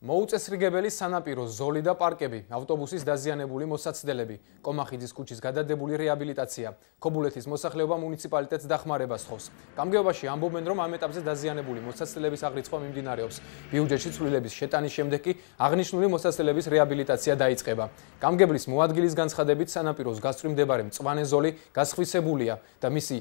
მოუწესრიგებელი სანაპირო ზოლი და პარკები, ავტობუსის დაზიანებული მოსაცდელები, კომახიძის ქუჩის გადადებული რეაბილიტაცია, ქობულეთის მოსახლეობა მუნიციპალიტეტს დახმარებას ხავს. გამგეობაში ამბობენ, რომ ამ ეტაპზე დაზიანებული მოსაცდელების აღრიცხვა მიმდინარეობს. ბიუჯეტში ცვლილების შეტანის შემდეგ კი აღნიშნული მოსაცდელების რეაბილიტაცია დაიწყება. გამგებლის მოადგილის განცხადებით სანაპიროს გასწვრივ მდებარე მწვანე ზოლი გასხვისებულია და მისი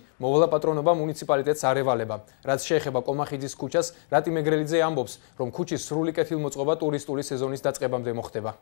მოვალაპატრონობა მუნიციპალიტეტს არ ევალება. რაც შეეხება კომახიძის ქუჩას, რატი მეგრელიძე ამბობს, რომ ქუჩის სრული კეთილმოწყობა მუშაობა ტურისტული სეზონის დაწყებამდე მოხდება.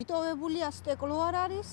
იტოვებული ასტეკლო არ არის,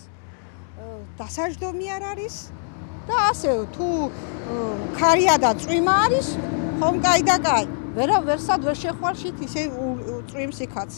დასაჯდომი არ არის და ასე თუ ქარია და წვიმა არის, ხომ კაი და კაი. ვერა ვერსად ვერ შეხვალშით ისე წვიმს იქაც.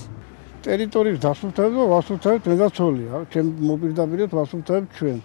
ტერიტორიის დასუფთავება ვასუფთავებთ მეგაცოლია, ჩემ მოპირდაპირეთ ვასუფთავებთ ჩვენ.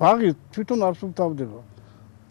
ბაღი თვითონ არ სუფთავდება.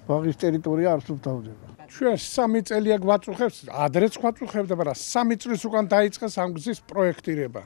ბაღის ტერიტორია არ სუფთავდება. ჩვენ სამი წელია გვაწუხებს, ადრეც გვაწუხებდა, მაგრამ სამი წლის უკან დაიწყეს ამ გზის პროექტირება.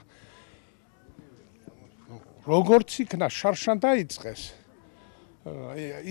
როგორც იქნა შარშან დაიწყეს,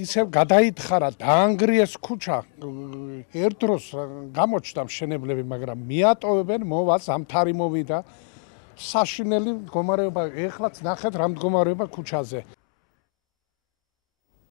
ისევ გადაითხარა დაანგრიეს ქუჩა. ერთ დროს გამოჩნდა მშენებლები, მაგრამ მიატოვებენ მოვაც ამ თარი მოვიდა. საშინელი მდგომარეობა ეხლაც ნახეთ რა მდგომარეობა ქუჩაზე.